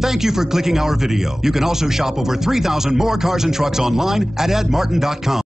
Thank you for clicking our video. You can also shop over 3,000 more cars and trucks online at edmartin.com.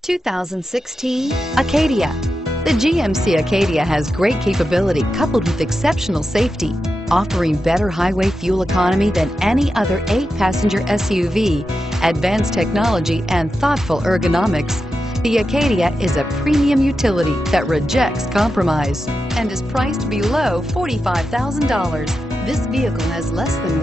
2016 Acadia. The GMC Acadia has great capability coupled with exceptional safety, offering better highway fuel economy than any other eight-passenger SUV, advanced technology, and thoughtful ergonomics. The Acadia is a premium utility that rejects compromise and is priced below $45,000. This vehicle has less than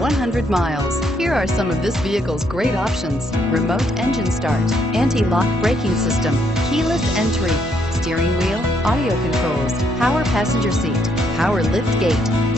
100 miles. Here are some of this vehicle's great options. Remote engine start, anti-lock braking system, keyless entry, steering wheel, audio controls, power passenger seat, power lift gate,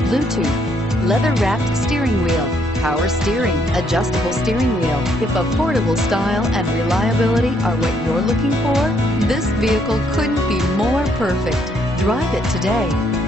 Bluetooth, leather wrapped steering wheel, power steering, adjustable steering wheel. If affordable style and reliability are what you're looking for, this vehicle couldn't be more perfect. Drive it today.